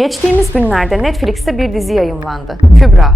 Geçtiğimiz günlerde Netflix'te bir dizi yayımlandı. Kübra.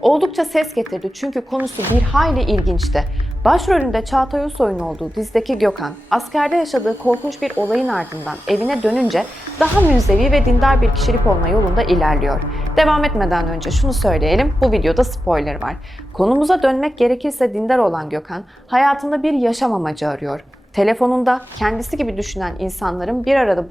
Oldukça ses getirdi çünkü konusu bir hayli ilginçti. Başrolünde Çağatay Ulusoy'un olduğu dizideki Gökhan, askerde yaşadığı korkunç bir olayın ardından evine dönünce daha münzevi ve dindar bir kişilik olma yolunda ilerliyor. Devam etmeden önce şunu söyleyelim, bu videoda spoiler var. Konumuza dönmek gerekirse dindar olan Gökhan, hayatında bir yaşam amacı arıyor. Telefonunda kendisi gibi düşünen insanların bir arada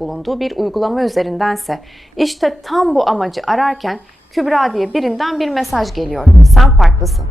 bulunduğu bir uygulama üzerindense işte tam bu amacı ararken Kübra diye birinden bir mesaj geliyor. Sen farklısın.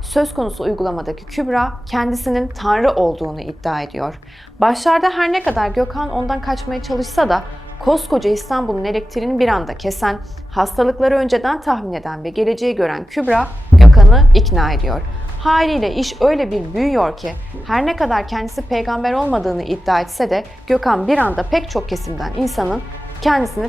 Söz konusu uygulamadaki Kübra kendisinin Tanrı olduğunu iddia ediyor. Başlarda her ne kadar Gökhan ondan kaçmaya çalışsa da koskoca İstanbul'un elektriğini bir anda kesen, hastalıkları önceden tahmin eden ve geleceği gören Kübra Gökhan'ı ikna ediyor. Haliyle iş öyle bir büyüyor ki her ne kadar kendisi peygamber olmadığını iddia etse de Gökhan bir anda pek çok kesimden insanın kendisini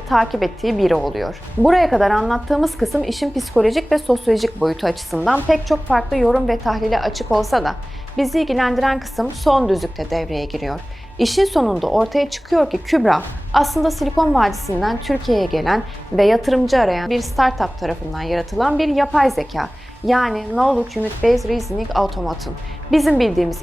takip ettiği biri oluyor. Buraya kadar anlattığımız kısım işin psikolojik ve sosyolojik boyutu açısından pek çok farklı yorum ve tahlile açık olsa da bizi ilgilendiren kısım son düzlükte devreye giriyor. İşin sonunda ortaya çıkıyor ki Kübra aslında Silikon Vadisi'nden Türkiye'ye gelen ve yatırımcı arayan bir startup tarafından yaratılan bir yapay zeka. Yani Knowledge Unit Based Reasoning Automation. Bizim bildiğimiz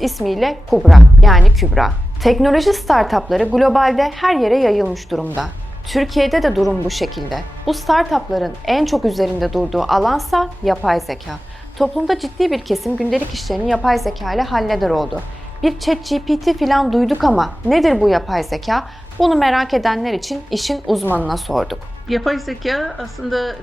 ismiyle Kubra yani Kübra. Teknoloji startupları globalde her yere yayılmış durumda. Türkiye'de de durum bu şekilde. Bu startupların en çok üzerinde durduğu alansa yapay zeka. Toplumda ciddi bir kesim gündelik işlerini yapay zeka ile halleder oldu. Bir chat GPT falan duyduk ama nedir bu yapay zeka? Bunu merak edenler için işin uzmanına sorduk. Yapay zeka aslında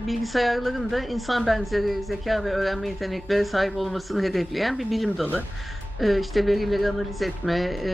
bilgisayarların da insan benzeri zeka ve öğrenme yetenekleri sahip olmasını hedefleyen bir bilim dalı. Ee, İşte verileri analiz etme, e,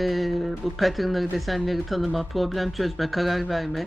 bu patternları, desenleri tanıma, problem çözme, karar verme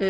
e,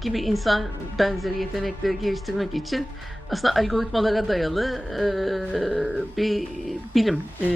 gibi insan benzeri yetenekleri geliştirmek için aslında algoritmalara dayalı e, bir bilim e,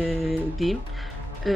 diyeyim. E,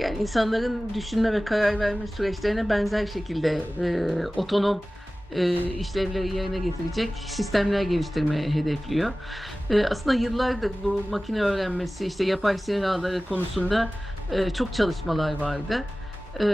yani insanların düşünme ve karar verme süreçlerine benzer şekilde e, otonom e, işlevleri yerine getirecek sistemler geliştirmeye hedefliyor. E, aslında yıllardır bu makine öğrenmesi, işte yapay sinir ağları konusunda e, çok çalışmalar vardı. E,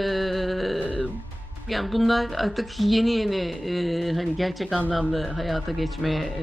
yani bunlar artık yeni yeni e, hani gerçek anlamda hayata geçmeye e,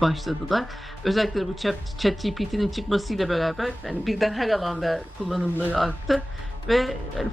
başladılar. Özellikle bu Chat, ChatGPT'nin çıkmasıyla beraber yani birden her alanda kullanımları arttı ve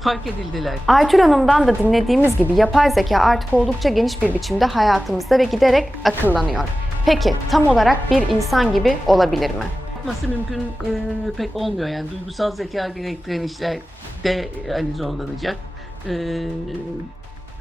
fark edildiler. Aytül Hanım'dan da dinlediğimiz gibi yapay zeka artık oldukça geniş bir biçimde hayatımızda ve giderek akıllanıyor. Peki tam olarak bir insan gibi olabilir mi? yapması mümkün e, pek olmuyor yani duygusal zeka gerektiren işlerde hani zorlanacak. E,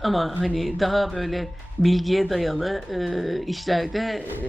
ama hani daha böyle bilgiye dayalı e, işlerde e,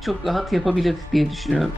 çok rahat yapabilir diye düşünüyorum.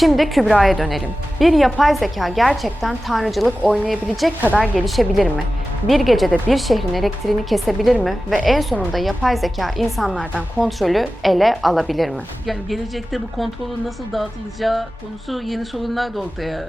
Şimdi Kübra'ya dönelim. Bir yapay zeka gerçekten tanrıcılık oynayabilecek kadar gelişebilir mi? Bir gecede bir şehrin elektriğini kesebilir mi? Ve en sonunda yapay zeka insanlardan kontrolü ele alabilir mi? Yani gelecekte bu kontrolün nasıl dağıtılacağı konusu yeni sorunlar da ortaya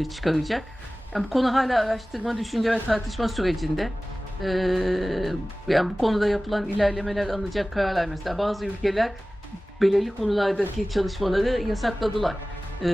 e, çıkaracak. Yani bu konu hala araştırma, düşünce ve tartışma sürecinde. E, yani bu konuda yapılan ilerlemeler alınacak kararlar mesela bazı ülkeler belirli konulardaki çalışmaları yasakladılar. E,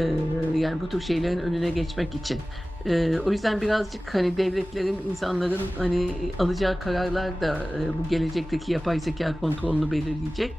yani bu tür şeylerin önüne geçmek için. E, o yüzden birazcık hani devletlerin, insanların hani alacağı kararlar da e, bu gelecekteki yapay zeka kontrolünü belirleyecek.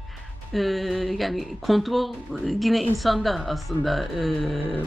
Ee, yani kontrol yine insanda aslında e,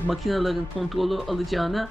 makinelerin kontrolü alacağına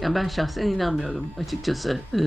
yani ben şahsen inanmıyorum açıkçası. Ee,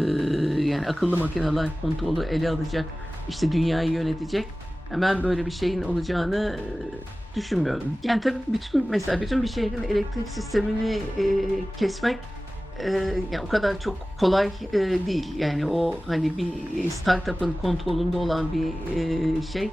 yani akıllı makineler kontrolü ele alacak, işte dünyayı yönetecek. Yani ben böyle bir şeyin olacağını e, düşünmüyorum. Yani tabii bütün mesela bütün bir şehrin elektrik sistemini e, kesmek e, yani o kadar çok kolay e, değil. Yani o hani bir startup'ın kontrolünde olan bir e, şey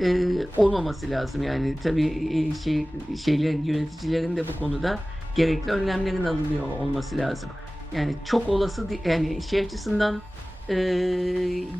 e, olmaması lazım. Yani tabii e, şey şeylerin yöneticilerin de bu konuda gerekli önlemlerin alınıyor olması lazım. Yani çok olası yani şey açısından e,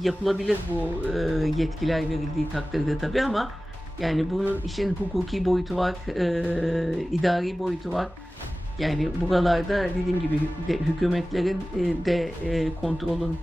yapılabilir bu e, yetkiler verildiği takdirde tabii ama yani bunun işin hukuki boyutu var, e, idari boyutu var. Yani buralarda dediğim gibi de, hükümetlerin e, de e, kontrolün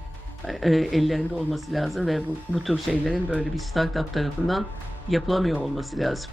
e, ellerinde olması lazım ve bu, bu tür şeylerin böyle bir startup tarafından yapılamıyor olması lazım.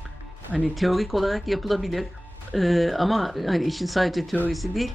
Hani teorik olarak yapılabilir e, ama hani işin sadece teorisi değil,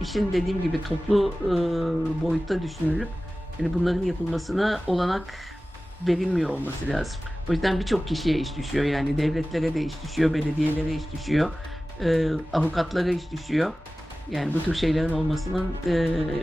işin dediğim gibi toplu e, boyutta düşünülüp Yani bunların yapılmasına olanak verilmiyor olması lazım. O yüzden birçok kişiye iş düşüyor. Yani devletlere de iş düşüyor, belediyelere iş düşüyor, e, avukatlara iş düşüyor. Yani bu tür şeylerin olmasının e,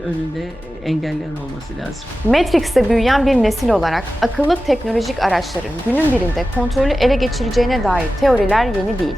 önünde engellerin olması lazım. Matrix'te büyüyen bir nesil olarak akıllı teknolojik araçların günün birinde kontrolü ele geçireceğine dair teoriler yeni değil.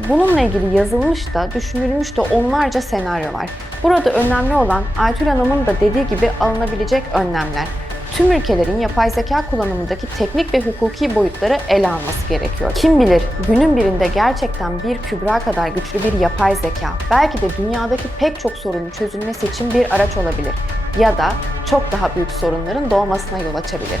Bununla ilgili yazılmış da, düşünülmüş de onlarca senaryo var. Burada önemli olan Aytül Hanım'ın da dediği gibi alınabilecek önlemler. Tüm ülkelerin yapay zeka kullanımındaki teknik ve hukuki boyutları ele alması gerekiyor. Kim bilir günün birinde gerçekten bir kübra kadar güçlü bir yapay zeka belki de dünyadaki pek çok sorunun çözülmesi için bir araç olabilir ya da çok daha büyük sorunların doğmasına yol açabilir.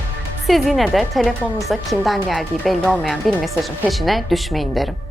Siz yine de telefonunuza kimden geldiği belli olmayan bir mesajın peşine düşmeyin derim.